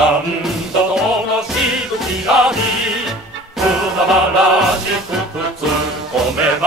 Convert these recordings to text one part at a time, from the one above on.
ととのしぶきがにまらしくくつこめば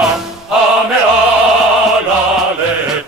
雨あられる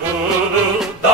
弾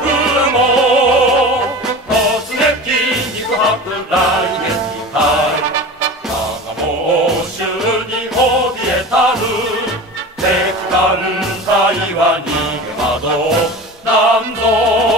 くも突撃肉薄来撃隊我が猛襲に怯えたる敵艦隊は逃げ惑う何ぞ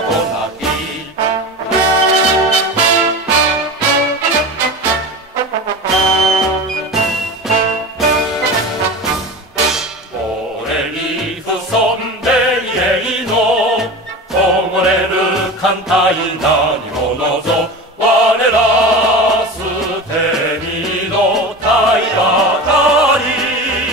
反対何者ぞ。我ら捨て身の体ばかり。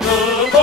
向こ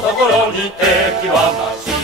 うところに敵はなし。